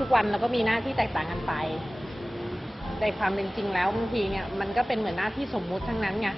ทุกวันเราก็มีหน้าที่แตกต่างกันไป ในความเป็นจริงแล้วบางทีเนี่ยมันก็เป็นเหมือนหน้าที่สมมุติทั้งนั้นไง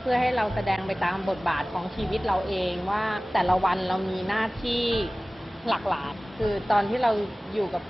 เพื่อให้เราแสดงไปตามบทบาทของชีวิตเราเองว่าแต่ละวันเรามีหน้าที่หลากหลายคือตอนที่เราอยู่กับ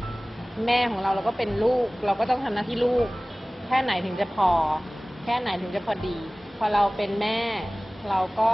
แม่ของเราเราก็เป็นลูก เราก็ต้องทำหน้าที่ลูก แค่ไหนถึงจะพอ แค่ไหนถึงจะพอดี พอเราเป็นแม่ เราก็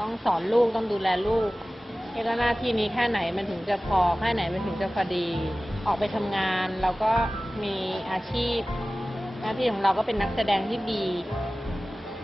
ต้องสอนลูกต้องดูแลลูกแล้วหน้าที่นี้แค่ไหนมันถึงจะพอแค่ไหนมันถึงจะพอดี ออกไปทำงาน เราก็มีอาชีพ หน้าที่ของเราก็เป็นนักแสดงที่ดี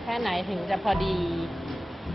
แค่ไหนถึงจะพอดี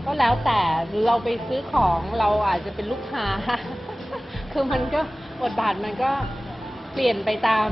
ก็แล้วแต่หรือเราไปซื้อของเราอาจจะเป็นลูกค้า คือมันก็บทบาทมันก็เปลี่ยนไปตาม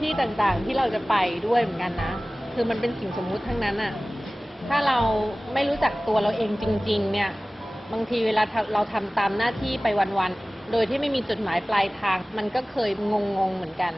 ที่ต่างๆ ที่เราจะไปด้วยเหมือนกันนะ คือมันเป็นสิ่งสมมุติทั้งนั้นอะถ้าเราไม่รู้จักตัวเราเองจริง ๆ เนี่ย บางทีเวลาเราทำตามหน้าที่ไปวันๆ โดยที่ไม่มีจุดหมายปลายทาง มันก็เคยงงๆเหมือนกัน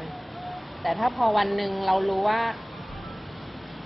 แต่ถ้าพอวันหนึ่งเรารู้ว่า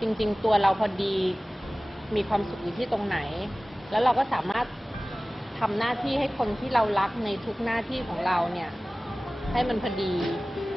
จริง ๆ ตัวเราพอดีมีความสุขอยู่ที่ตรงไหน แล้วเราก็สามารถทำหน้าที่ให้คนที่เรารักในทุกหน้าที่ของเราเนี่ย ให้มันพอดี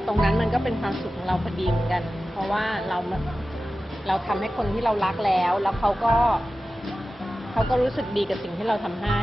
ตรงนั้นมันก็เป็นความสุขของเราพอดีเหมือนกัน เพราะว่าเราเราทำให้คนที่เรารักแล้ว แล้วเขาก็เขาก็รู้สึกดีกับสิ่งที่เราทำให้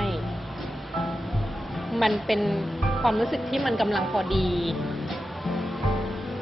มันเป็นความรู้สึกที่มันกำลังพอดี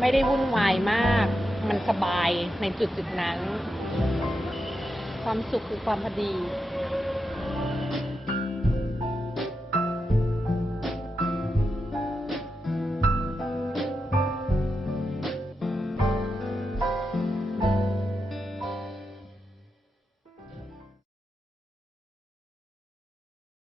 ไม่ได้วุ่นวายมาก มันสบายในจุดจุดนั้น ความสุขคือความพอดี